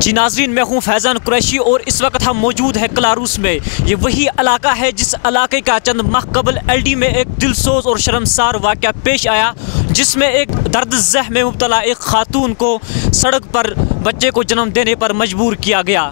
جی ناظرین، میں ہوں فیضان قریشی اور اس وقت ہم موجود ہیں کلاروس میں۔ یہ وہی علاقہ ہے جس علاقے کا چند ماہ قبل ایل ڈی میں ایک دلسوز اور شرمسار واقعہ پیش آیا، جس میں ایک درد ذہ میں مبتلا ایک خاتون کو سڑک پر بچے کو جنم دینے پر مجبور کیا گیا۔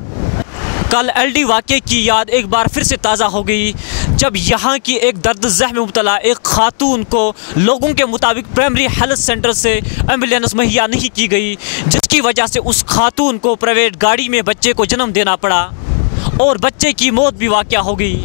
کل ایل ڈی واقعے کی یاد ایک بار پھر سے تازہ ہو گئی جب یہاں کی ایک درد ذہ میں مبتلا ایک خاتون کو لوگوں کے مطابق پرائمری ہیلتھ سینٹر سے ایمبولینس مہیا نہیں کی گئی جس کی وجہ سے اس خاتون کو پرائیویٹ گاڑی میں بچے کو جنم دینا پڑا اور بچے کی موت بھی واقع ہو گئی۔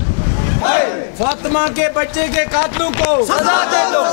فاطمہ کے بچے کے قاتلوں کو۔ سزا دے دو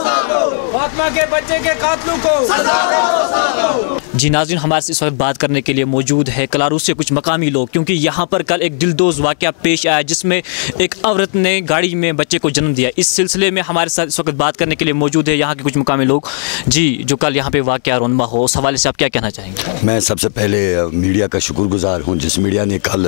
فاطمہ کے بچے کے قاتلوں کو۔ سزا دے دو۔ جی ناظرین، ہمارے سے اس وقت بات کرنے کے لیے موجود ہے کلاروس سے کچھ مقامی لوگ، کیونکہ یہاں پر کل ایک دلدوز واقعہ پیش آیا، جس میں ایک عورت نے گاڑی میں بچے کو جنم دیا۔ اس سلسلے میں ہمارے ساتھ اس وقت بات کرنے کے لیے موجود ہے یہاں کے کچھ مقامی لوگ۔ جی جو کل یہاں پہ واقعہ رونما ہو، اس حوالے سے آپ کیا کہنا چاہیں گے؟ میں سب سے پہلے میڈیا کا شکر گزار ہوں، جس میڈیا نے کل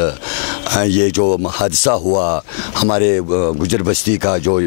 یہ جو حادثہ ہوا ہمارے گجر بستی کا، جو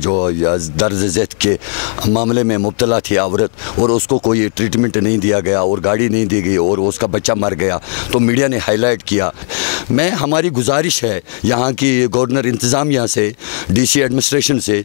جو درد ذہت کے معاملے میں مبتلا تھی عورت، اور اس کو کوئی ٹریٹمنٹ نہیں دیا گیا، اور گاڑی نہیں دی گئی اور اس کا بچہ مر گیا تو میڈیا نے ہائی لائٹ کیا۔ میں، ہماری گزارش ہے، یہاں کی گورنر انتظامیہ سے، ڈی سی ایڈمنسٹریشن سے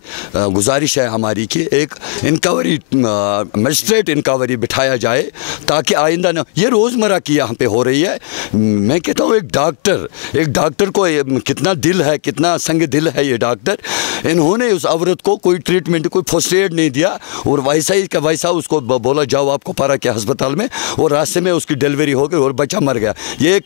گزارش ہے ہماری کہ ایک انکوائری مجسٹریٹ انکوائری بٹھایا جائے تاکہ آئندہ نہ، یہ روزمرہ کی یہاں پہ ہو رہی ہے۔ میں کہتا ہوں، ایک ڈاکٹر ایک ڈاکٹر کو کتنا دل ہے، کتنا سنگ دل ہے یہ ڈاکٹر۔ انہوں نے اس عورت کو کوئی ٹریٹمنٹ، کوئی فرسٹ ایڈ نہیں دیا اور ویسا ہی کا ویسا اس کو بولا، جاؤ آپ کو پارا کیا ہسپتال میں۔ اور راستے میں اس کی ڈیلیوری ہو گئی اور بچہ مر گیا۔ یہ ایک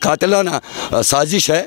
قاتلانہ سازش ہے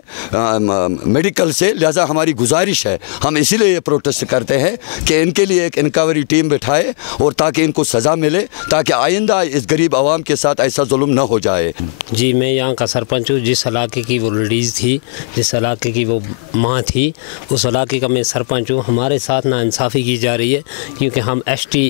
میڈیکل سے، لہٰذا ہماری گزارش ہے۔ ہم اسی لیے یہ پروٹیسٹ کرتے ہیں کہ ان کے لیے ایک انکوائری ٹیم بٹھائے اور تاکہ ان کو سزا ملے، تاکہ آئندہ اس غریب عوام کے ساتھ ایسا ظلم نہ ہو جائے۔ جی میں یہاں کا سرپنچ ہوں۔ جس علاقے کی وہ لیڈیز تھی، جس علاقے کی وہ ماں تھی، اس علاقے کا میں سرپنچ ہوں۔ ہمارے ساتھ نا انصافی کی جا رہی ہے، کیونکہ ہم ایس ٹی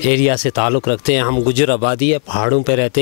ایریا سے تعلق رکھتے ہیں۔ ہم گجر آبادی ہے، پہاڑوں پہ رہتے ہیں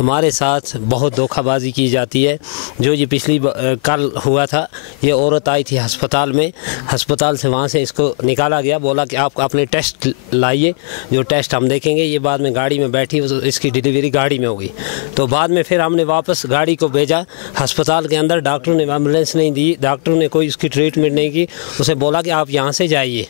ہمارے ساتھ بہت دھوکہ بازی کی جاتی ہے۔ جو یہ پچھلی کل ہوا تھا، یہ عورت آئی تھی ہسپتال میں۔ ہسپتال سے وہاں سے اس کو نکالا گیا، بولا کہ آپ اپنے ٹیسٹ لائیے، جو ٹیسٹ ہم دیکھیں گے۔ یہ بعد میں گاڑی میں بیٹھی اس کی ڈیلیوری گاڑی میں ہوگی تو بعد میں پھر ہم نے واپس گاڑی کو بھیجا۔ ہسپتال کے اندر ڈاکٹروں نے ایمبولینس نہیں دی، ڈاکٹروں نے کوئی اس کی ٹریٹمنٹ نہیں کی۔ اسے بولا کہ آپ یہاں سے جائیے۔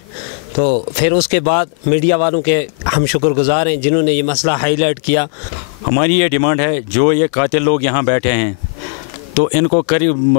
تو پھر اس کے بعد میڈیا والوں کے ہم شکر گزار ہیں، جنہوں نے یہ مسئلہ ہائی لائٹ کیا۔ ہماری یہ ڈیمانڈ ہے جو یہ قاتل لوگ یہاں بیٹھے ہیں۔ تو ان کو قریب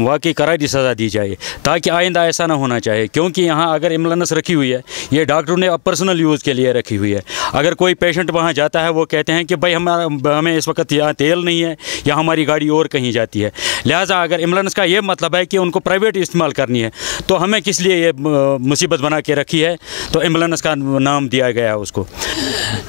واقعی قراری سزا دی جائے تاکہ آئندہ ایسا نہ ہونا چاہیے کیونکہ یہاں اگر ایمبولینس رکھی ہوئی ہے، یہ ڈاکٹروں نے پرسنل یوز کے لیے رکھی ہوئی ہے۔ اگر کوئی پیشنٹ وہاں جاتا ہے، وہ کہتے ہیں کہ بھائی، ہمارا، ہمیں اس وقت یہاں تیل نہیں ہے یا ہماری گاڑی اور کہیں جاتی ہے۔ لہٰذا اگر ایمبولینس کا یہ مطلب ہے کہ ان کو پرائیویٹ استعمال کرنی ہے، تو ہمیں کس لیے یہ مصیبت بنا کے رکھی ہے؟ تو ایمبولینس کا نام دیا گیا اس کو۔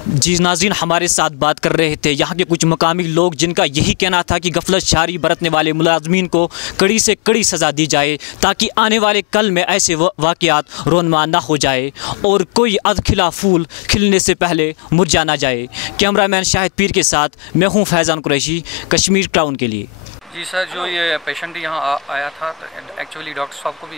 جی ناظرین، ہمارے ساتھ بات کر رہے تھے۔ یہاں کے کچھ مقامی لوگ جن کا یہی کہنا تھا کہ غفلت شاری برتنے والے ملازمین کو کڑی سے کڑی سزا دی جائے تاکہ آنے والے کل میں ایسے واقعات رونما نہ ہو جائے اور کوئی اد کھلا پھول کھلنے سے پہلے مرجا نہ جائے۔ کیمرہ مین شاہد پیر کے ساتھ میں ہوں فیضان قریشی، کشمیر ٹاؤن کے لیے۔ جی سر، جو یہ پیشنٹ یہاں آیا تھا ایکچولی ڈاکٹر صاحب کو بھی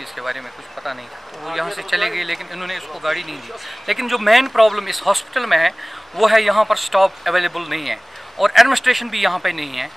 اس کے بارے میں کچھ پتہ نہیں تھا۔ وہ یہاں سے چلے گئے، لیکن انہوں نے اس کو گاڑی نہیں دی۔ لیکن جو مین پرابلم اس ہاسپٹل میں ہے، وہ ہے یہاں پر سٹاپ اویلیبل نہیں ہے اور ایڈمنسٹریشن بھی یہاں پہ نہیں ہے۔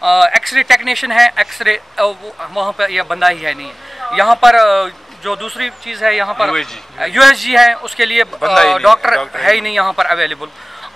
ایکس رے ٹیکنیشین ہے ایکس رے وہاں پہ یہ بندہ ہی ہے نہیں۔ ہے یہاں پر جو دوسری چیز ہے یہاں پر یو ایس جی۔ ہے اس کے لیے ڈاکٹر ہے ہی نہیں۔ یہاں پر اویلیبل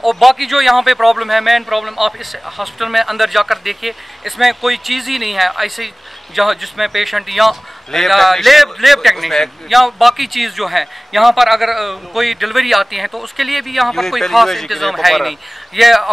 اور باقی جو یہاں پہ پرابلم ہے مین پرابلم آپ اس ہاسپٹل میں اندر جا کر دیکھیے اس میں کوئی چیز ہی نہیں ہے۔ ایسے جہاں جس میں پیشنٹ یا لیب لیب ٹیکنیشین یا باقی چیز جو ہے یہاں پر اگر کوئی ڈلیوری آتی ہے تو اس کے لیے بھی یہاں پر کوئی خاص انتظام ہے ہی نہیں۔ یہ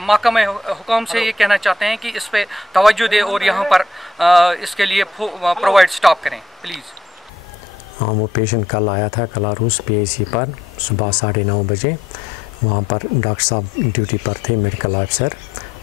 محکمہ حکام سے یہ کہنا چاہتے ہیں کہ اس پہ توجہ دے اور یہاں پر اس کے لیے پرووائڈ سٹاپ کریں۔ پلیز ہاں وہ پیشنٹ کل آیا تھا کلاروس پی آئی سی پر صبح ساڑھے نو بجے۔ وہاں پر ڈاکٹر صاحب ڈیوٹی پر تھے میڈیکل آفیسر،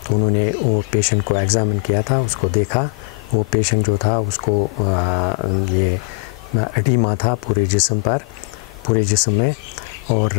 تو انہوں نے وہ پیشنٹ کو ایگزامن کیا تھا، اس کو دیکھا۔ وہ پیشنٹ جو تھا، اس کو یہ، اڈیما تھا پورے جسم پر۔ پورے جسم میں اور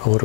اور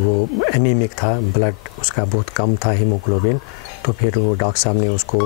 وہ اینیمک تھا بلڈ اس کا بہت کم تھا ہیموگلوبن تو پھر وہ ڈاکٹر صاحب نے اس کو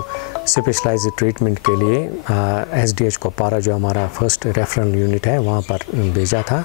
اسپیشلائز ٹریٹمنٹ کے لیے ایس ڈی ایچ کو پارا، جو ہمارا فرسٹ ریفرنل یونٹ ہے، وہاں پر بھیجا تھا۔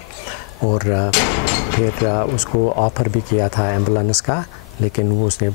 اور پھر اس کو آفر بھی کیا تھا ایمبولینس کا، لیکن وہ اس نے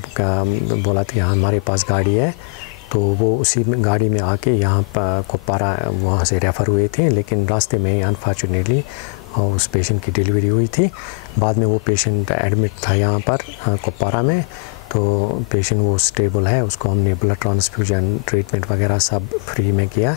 بولا تھا کہ ہمارے پاس گاڑی ہے۔ تو وہ اسی گاڑی میں آ کے یہاں کپارا وہاں سے ریفر ہوئے تھے، لیکن راستے میں انفارچونیٹلی اور اس پیشنٹ کی ڈیلیوری ہوئی تھی۔ بعد میں وہ پیشنٹ ایڈمٹ تھا یہاں پر کپارا میں۔ تو پیشنٹ وہ اسٹیبل ہے، اس کو ہم نے بلڈ ٹرانسفیوژن ٹریٹمنٹ وغیرہ سب فری میں کیا۔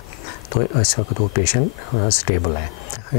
تو اس وقت وہ پیشنٹ اسٹیبل ہے۔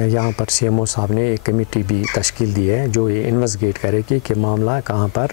یہاں پر سی ایم او صاحب نے ایک کمیٹی بھی تشکیل دی ہے، جو یہ انویسٹیگیٹ کرے گی کہ معاملہ کہاں پر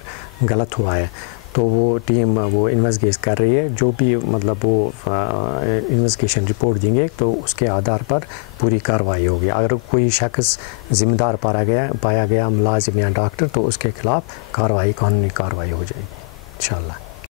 غلط ہوا ہے۔ تو وہ ٹیم وہ انویسٹیگیٹ کر رہی ہے۔ جو بھی مطلب وہ انویسٹیگیشن رپورٹ دیں گے تو اس کے آدھار پر پوری کارروائی ہوگی۔ اگر کوئی شخص ذمہ دار پایا گیا پایا گیا ملازم یا ڈاکٹر تو اس کے خلاف کارروائی قانونی کارروائی ہو جائے گی۔ انشاءاللہ۔